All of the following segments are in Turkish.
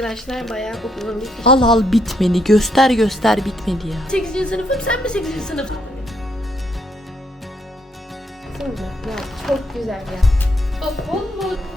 Arkadaşlar bayağı bir fiş. Al al bitmedi. Göster göster bitmedi ya. 8. sınıfım sen mi 8. sınıf? Ya, çok güzel ya.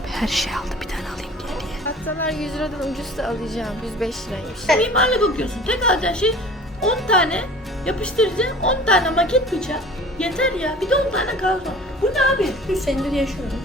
Her şey aldı bir tane alayım diye diye. Hattalar 100 liradan ucuz da alacağım. 105 liraymış. Mimarlık okuyorsun. Tek alacağın şey 10 tane yapıştırıcı, 10 tane maket bıçağı. Yeter ya. Bir de 10 tane kazma. Bu ne abi? 3 senedir yaşıyorum.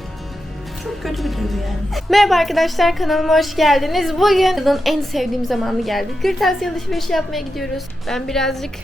Çok kötü bir duygu yani. Merhaba arkadaşlar kanalıma hoş geldiniz. Bugün yılın en sevdiğim zamanı geldi. Kırtasiye alışverişi yapmaya gidiyoruz. Ben birazcık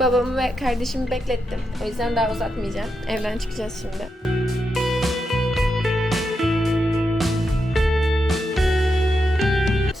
babamı ve kardeşimi beklettim. O yüzden daha uzatmayacağım. Evden çıkacağız şimdi.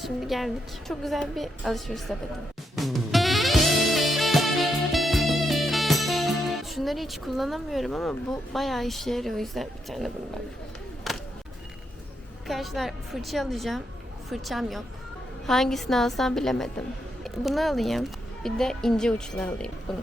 Şimdi geldik. Çok güzel bir alışveriş sepeti. Şunları hiç kullanamıyorum ama bu bayağı işe yarıyor. O yüzden bir tane bundan. Arkadaşlar fırça alacağım. Fırçam yok. Hangisini alsam bilemedim. Bunu alayım. Bir de ince uçlu alayım bunu.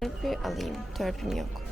Törpü alayım. Törpüm yok.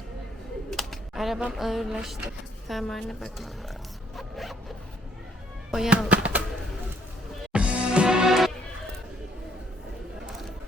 Arabam ağırlaştı. Fermuarına bakmam lazım. Boya.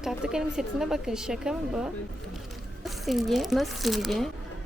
Tatlı kalem setine bakın. Şaka mı bu? Nasıl silgi? Nasıl silgi?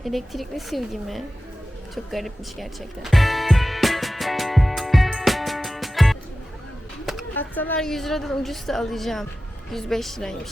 Elektrikli silgi mi? Çok garipmiş gerçekten. Hattalar 100 liradan ucuz da alacağım. 105 liraymış.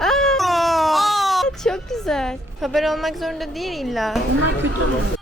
Aa, çok güzel. Haber olmak zorunda değil illa.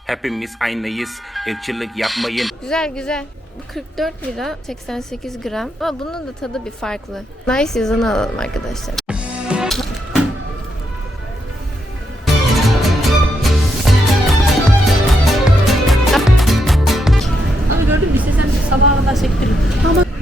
Hepimiz aynıyız. Irkçılık yapmayın. Güzel güzel. Bu 44 lira 88 gram. Ama bunun da tadı bir farklı. Nice yazını alalım arkadaşlar.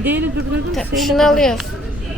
D'ni durdurdum. S'yi Şunu alıyoruz.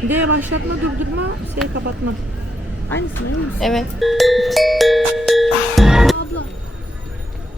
D başlatma, durdurma, S'yi kapatma. Aynısını değil misin? Evet.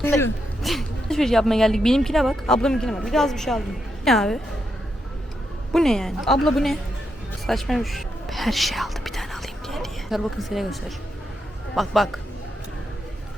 Alışveriş yapmaya geldik. Benimkine bak. Ablamınkine bak. Biraz bir şey aldım. Ne abi? Bu ne yani? Abla bu ne? Saçmaymış. Her şey aldı bir tane alayım diye diye. Gel bakın seni göster. Bak bak.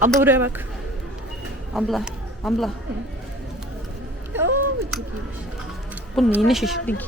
Abla buraya bak. Abla. Abla. Bu neyine şaşırdın ki?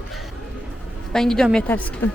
Ben gidiyorum yeter sıktım.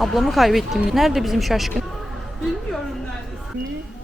Ablamı kaybettim. Nerede bizim şaşkın?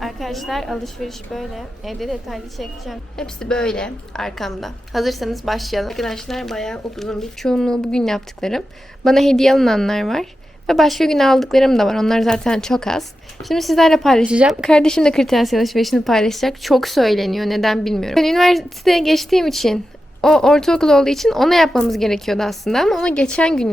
Arkadaşlar alışveriş böyle. Evde detaylı çekeceğim. Hepsi böyle arkamda. Hazırsanız başlayalım. Arkadaşlar bayağı uzun bir çoğunluğu bugün yaptıklarım. Bana hediye alınanlar var. Ve başka gün aldıklarım da var. Onlar zaten çok az. Şimdi sizlerle paylaşacağım. Kardeşim de kırtasiye alışverişini paylaşacak. Çok söyleniyor. Neden bilmiyorum. Ben üniversiteye geçtiğim için o ortaokul olduğu için ona yapmamız gerekiyordu aslında ama ona geçen gün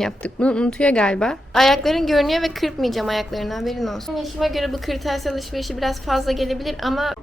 yaptık. Bunu unutuyor galiba. Ayakların görünüyor ve kırpmayacağım ayaklarını haberin olsun. Yaşıma göre bu kırtasiye alışverişi biraz fazla gelebilir ama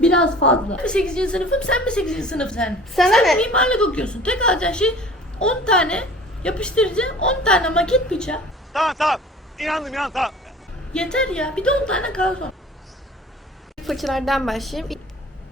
Biraz fazla. Ben mi 8. sınıfım sen mi 8. sınıf sen? Sana sen ne? mimarlık okuyorsun. Tek alacağın şey 10 tane yapıştırıcı, 10 tane maket bıçağı. Tamam tamam. İnandım inandım tamam. Yeter ya. Bir de 10 tane kazma. fırçalardan başlayayım.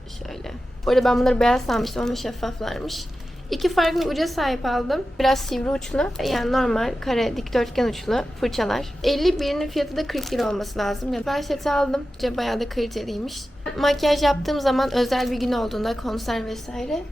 Şöyle. Bu arada ben bunları beyaz sanmıştım ama şeffaflarmış. İki farklı uca sahip aldım. Biraz sivri uçlu. Yani normal kare dikdörtgen uçlu fırçalar. 50 birinin fiyatı da 40 lira olması lazım. Ben seti aldım. Bayağı da kaliteliymiş. Makyaj yaptığım zaman özel bir gün olduğunda konser vesaire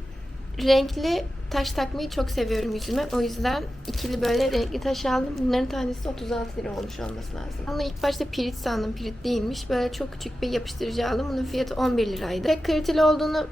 renkli taş takmayı çok seviyorum yüzüme. O yüzden ikili böyle renkli taş aldım. Bunların tanesi 36 lira olmuş olması lazım. Bunu ilk başta pirit sandım. Pirit değilmiş. Böyle çok küçük bir yapıştırıcı aldım. Bunun fiyatı 11 liraydı. Pek kaliteli olduğunu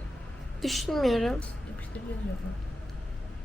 düşünmüyorum.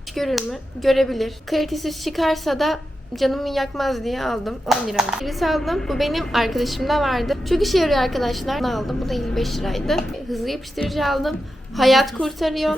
Hiç görür mü? Görebilir. Kalitesiz çıkarsa da canımı yakmaz diye aldım. 10 liraydı. Birisi aldım. Bu benim arkadaşımda vardı. Çok işe yarıyor arkadaşlar. Bunu aldım. Bu da 25 liraydı. Hızlı yapıştırıcı aldım. Hayat kurtarıyor.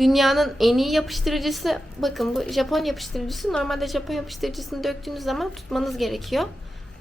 Dünyanın en iyi yapıştırıcısı. Bakın bu Japon yapıştırıcısı. Normalde Japon yapıştırıcısını döktüğünüz zaman tutmanız gerekiyor.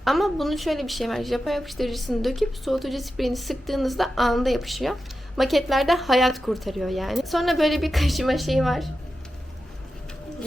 Ama bunun şöyle bir şey var. Japon yapıştırıcısını döküp soğutucu spreyini sıktığınızda anında yapışıyor. Maketlerde hayat kurtarıyor yani. Sonra böyle bir kaşıma şeyi var.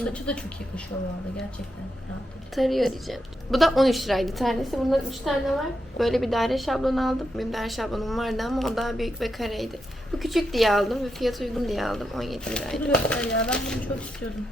Saçı da çok yakışıyor bu arada gerçekten. Rahat. Tarıyor diyeceğim. Bu da 13 liraydı tanesi. Bunda 3 tane var. Böyle bir daire şablon aldım. Benim daire şablonum vardı ama o daha büyük ve kareydi. Bu küçük diye aldım ve fiyat uygun diye aldım. 17 liraydı. Göster ya ben bunu çok istiyordum.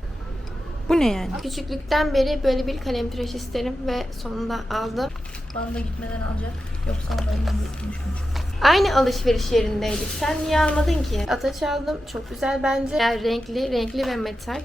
Bu ne yani? Küçüklükten beri böyle bir kalem tıraş isterim ve sonunda aldım. Bana da gitmeden alacak. Yoksa da yine unutmuşum. Aynı alışveriş yerindeydik. Sen niye almadın ki? Ataç aldım. Çok güzel bence. Yani renkli, renkli ve metal.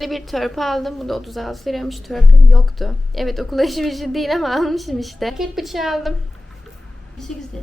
Bir törpü aldım. Bu da 36 liraymış. Törpüm yoktu. Evet okul alışverişi değil ama almışım işte. Paket bıçağı aldım. 8 lira.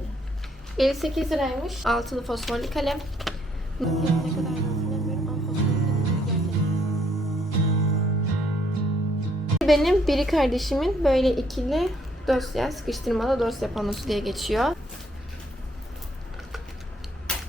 58 liraymış. Altılı fosforlu kalem. Benim biri kardeşimin böyle ikili dosya, sıkıştırmalı dosya panosu diye geçiyor.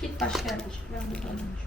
Git başka yerde. Ben burada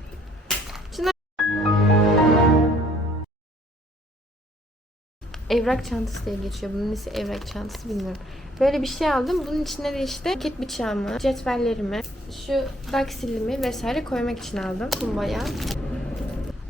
Evrak çantası diye geçiyor. Bunun nesi evrak çantası bilmiyorum. Böyle bir şey aldım. Bunun içine de işte paket bıçağımı, cetvellerimi, şu daksilimi vesaire koymak için aldım. Kumbaya.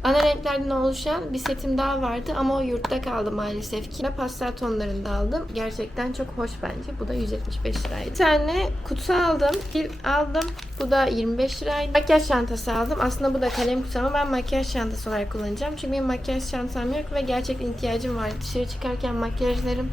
Ana renklerden oluşan bir setim daha vardı ama o yurtta kaldı maalesef ki. Pastel tonlarında aldım. Gerçekten çok hoş bence. Bu da 175 liraydı. Bir tane kutu aldım. Bir aldım. Bu da 25 liraydı. Makyaj çantası aldım. Aslında bu da kalem kutu ama ben makyaj çantası olarak kullanacağım. Çünkü benim makyaj çantam yok ve gerçekten ihtiyacım var. Dışarı çıkarken makyajlarım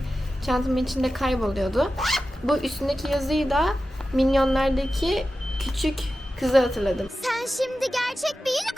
çantamın içinde kayboluyordu. Bu üstündeki yazıyı da Minyonlardaki küçük kızı hatırladım. Sen şimdi gerçek bir?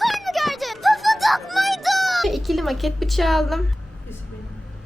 Ve ikili maket bıçağı aldım.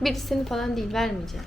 Birisi senin falan değil vermeyeceğim.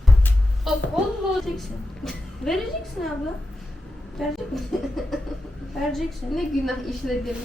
Hop Allah vereceksin. Vereceksin abla. Vereceksin. Vereceksin. Ne günah işledim.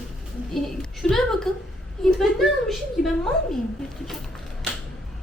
Şuraya bakın. İyi, Ben ne almışım ki? Ben mal mıyım?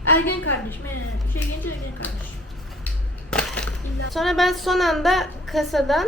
Ergen kardeşim. Şey genç ergen kardeşim. Sonra ben son anda kasadan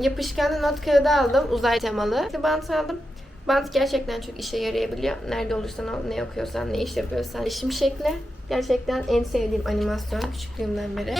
yapışkanlı not kağıdı aldım. Uzay temalı. Bant aldım. Bant gerçekten çok işe yarayabiliyor. Nerede olursan ol, ne okuyorsan, ne iş yapıyorsan. İşim şekli. Gerçekten en sevdiğim animasyon küçüklüğümden beri.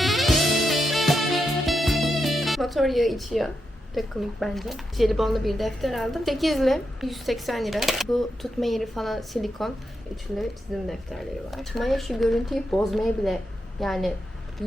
Motor yağı içiyor. Çok komik bence. Jelibonlu bir defter aldım. 8'li 180 lira. Bu tutma yeri falan silikon. Üçlü çizim defterleri var. Maya şu görüntüyü bozmaya bile yani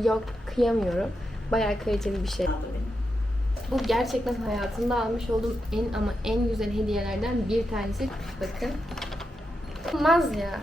yok kıyamıyorum. Bayağı kaliteli bir şey. Bu gerçekten hayatımda almış olduğum en ama en güzel hediyelerden bir tanesi. Bakın. Olmaz ya.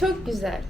Çok güzel.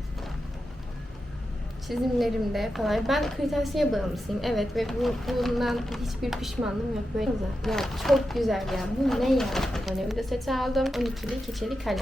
Çizimlerimde falan. Ben kırtasiye bağımlısıyım. Evet ve bu, bundan hiçbir pişmanlığım yok. Böyle güzel. Ya çok güzel ya. Bu ne ya? Böyle bir de seti aldım. 12'li keçeli kalem.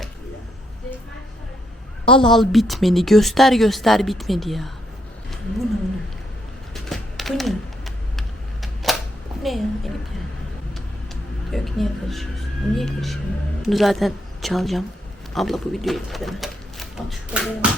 Al al bitmedi. Göster göster bitmedi ya. Bu ne oğlum? Bu ne? Ne Elif? Diyor ki niye karışıyorsun? Niye karışıyorsun? Bunu zaten çalacağım. Abla bu videoyu izleme. Bak şurada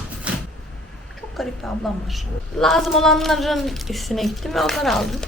çok garip bir ablam var. Lazım olanların üstüne gittim ve onları aldım.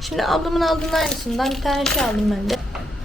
Şimdi ablamın aldığının aynısından bir tane şey aldım ben de.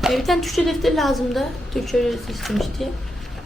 Ee, bir tane Türkçe defteri lazımdı. Türkçe öğretisi istemişti.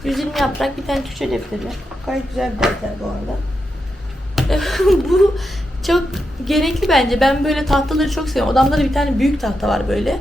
120 yaprak bir tane Türkçe defteri. Gayet güzel bir defter bu arada. bu çok gerekli bence. Ben böyle tahtaları çok seviyorum. Odamda da bir tane büyük tahta var böyle.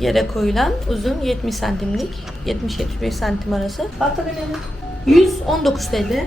Yere koyulan uzun 70 santimlik. 70-75 santim arası. Tahta benim 119 TL.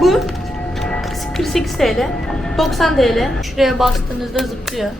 Bu 48 TL. 90 TL. Şuraya bastığınızda zıplıyor.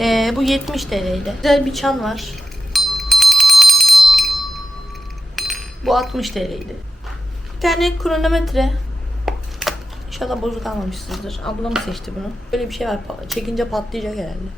Ee, bu 70 TL'ydi. Güzel bir çan var. Bu 60 TL'ydi. Bir tane kronometre. İnşallah bozuk almamışsınızdır. Ablam seçti bunu. Böyle bir şey var. Çekince patlayacak herhalde.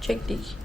Çektik.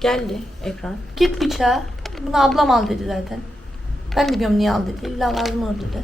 Geldi ekran. Git bıçağı. Bunu ablam al dedi zaten. Ben de bilmiyorum niye al dedi. İlla lazım olur dedi.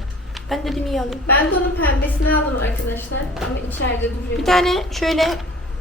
Ben dedim iyi alayım. Ben de onun pembesini aldım arkadaşlar. Ama içeride duruyor. Bir tane şöyle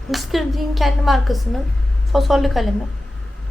Mr. Dean kendi markasının fosforlu kalemi.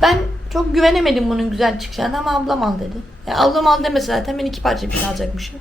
Ben çok güvenemedim bunun güzel çıkacağını ama ablam al dedi. Yani ablam al demese zaten ben iki parça bir şey alacakmışım.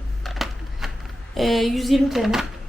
Ee, 120 TL.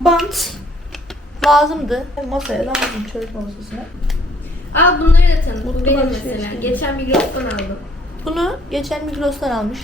Bant lazımdı. Masaya lazım çalışma masasına. Al bunları da tanı. Bu Mutlu benim alışveriş mesela. mi? Geçen Migros'tan aldım. Bunu geçen Migros'tan almış.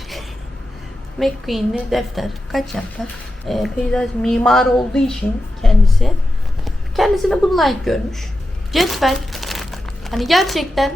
McQueen'li defter. Kaç yapar? Ee, peyzaj mimarı olduğu için kendisi. Kendisine bunu layık görmüş. Cetvel. Hani gerçekten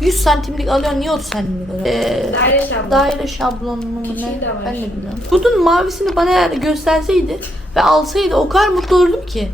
100 santimlik alıyor. Niye 30 santimlik alıyor? Ee, Daire şablonu. Daire şablonu mu ne? de. Ben de bilmiyorum. Bunun mavisini bana eğer gösterseydi ve alsaydı o kadar mutlu olurdum ki.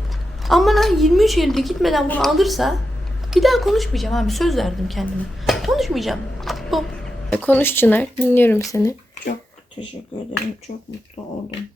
Ama lan 23 Eylül'de gitmeden bunu alırsa bir daha konuşmayacağım abi. Söz verdim kendime. Konuşmayacağım. Bu. Konuş Çınar. Dinliyorum seni. Çok teşekkür ederim. Çok mutlu oldum.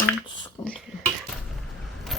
Ben sıkıntılı.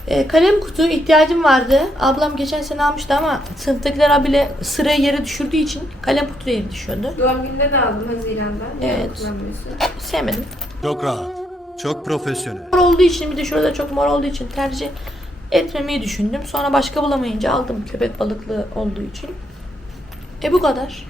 E, kalem kutu ihtiyacım vardı. Ablam geçen sene almıştı ama sınıftakiler abiyle sırayı yere düşürdüğü için kalem kutu yere düşüyordu. Doğum gününde de aldım Haziran'da. Evet. Sevmedim. Çok rahat. Çok profesyonel. Mor olduğu için bir de şurada çok mor olduğu için tercih etmemeyi düşündüm. Sonra başka bulamayınca aldım köpek balıklı olduğu için. E bu kadar.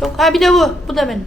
Çok. Ha bir de bu. Bu da benim.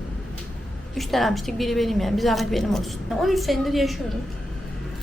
Üç tane almıştık. Biri benim yani. Bir zahmet benim olsun. 13 senedir yaşıyorum.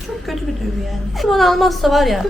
Çok kötü bir duygu yani. Şu almazsa var ya.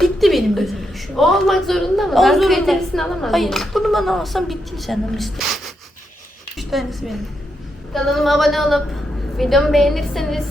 Bitti benim gözümde şu. O olmak zorunda mı? Ben zorunda. kalitesini alamaz Hayır. Bunu bana almazsan bitti senden liste. Üç tanesi benim. Kanalıma abone olup videomu beğenirseniz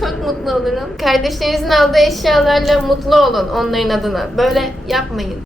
çok mutlu olurum. Kardeşlerinizin aldığı eşyalarla mutlu olun onların adına. Böyle yapmayın.